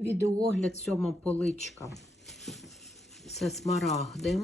Відеоогляд сьома поличка. Це смарагди.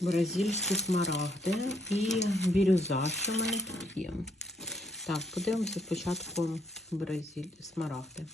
Бразильські смарагди і бірюза, що в мене тут є. Так, подивимося спочатку Бразиль, смарагди.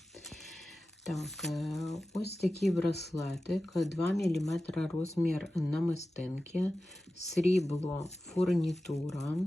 Так, е, ось такий браслетик, 2 мм розмір намистинки, срібло, фурнітура.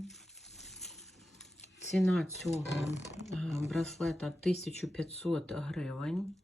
Ціна цього е, браслета 1500 гривень.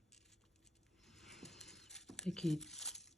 Такий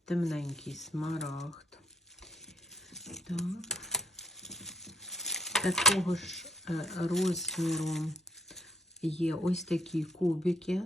темненький смарагд. Так. Такого ж е, розміру є ось такі кубики,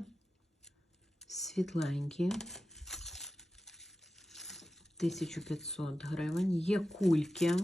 світленькі. 1500 гривень. Є кульки.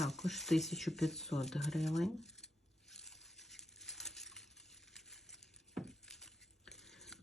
Також 1500 гривень.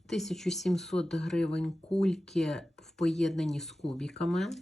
Тисячу сімсот гривень кульки в поєднанні з кубиками.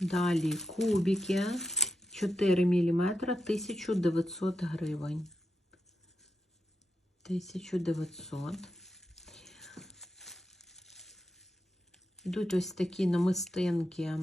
Далі кубики 4 мм 1900 гривень. 1900. Йдуть ось такі намистинки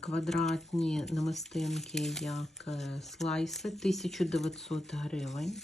квадратні намистинки, як е, слайси, 1900 гривень.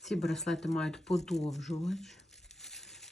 Ці браслети мають подовжувач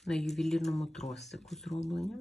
на ювелірному тросику зроблені.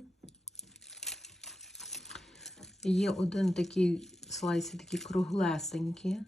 Є один такий слайси, такі круглесенькі.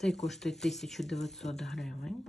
Цей коштує 1900 гривень.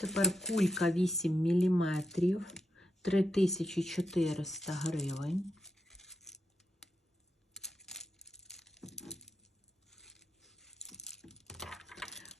Тепер кулька 8 мм, 3400 гривень.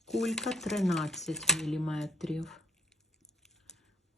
Кулька 13 мм.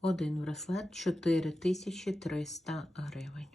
Один браслет 4300 гривень.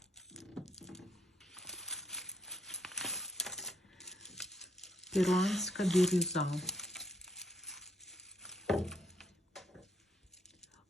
Перуанська бірюза.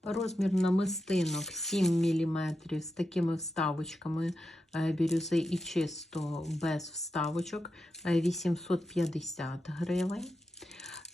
Розмір намистинок 7 мм з такими вставочками е, бірюзи і чисто без вставочок 850 гривень.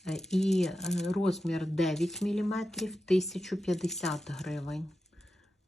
Е, І е, розмір 9 мм 1050 гривень.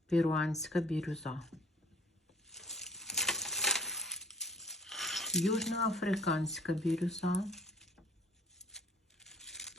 Перуанська бірюза. Южноафриканська бірюза.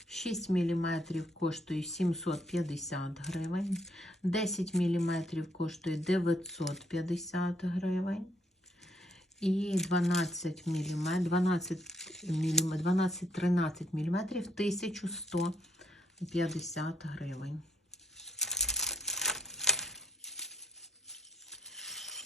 6 мм коштує 750 гривень. 10 мм коштує 950 гривень. І 12 мм, 12 мм, 12-13 мм 1150 гривень.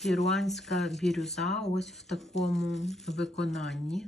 Перуанська бірюза ось в такому виконанні.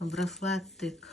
Браслетик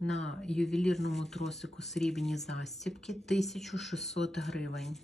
на ювелірному тросику срібні застібки 1600 гривень.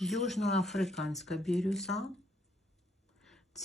Южноафриканська бірюза.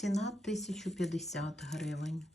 Ціна 1050 гривень.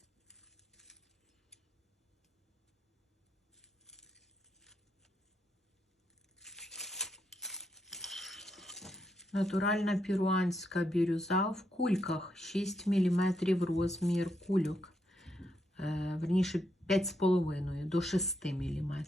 Натуральна перуанська бірюза в кульках 6 мм розмір кульок. Е, верніше 5,5 до 6 мм.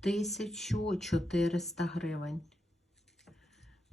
1400 гривень.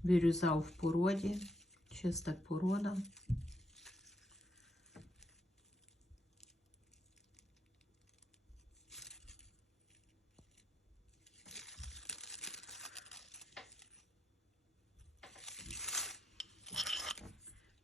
Бірюза в породі, чиста порода.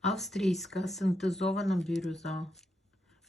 Австрійська синтезована бірюза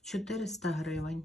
400 гривень.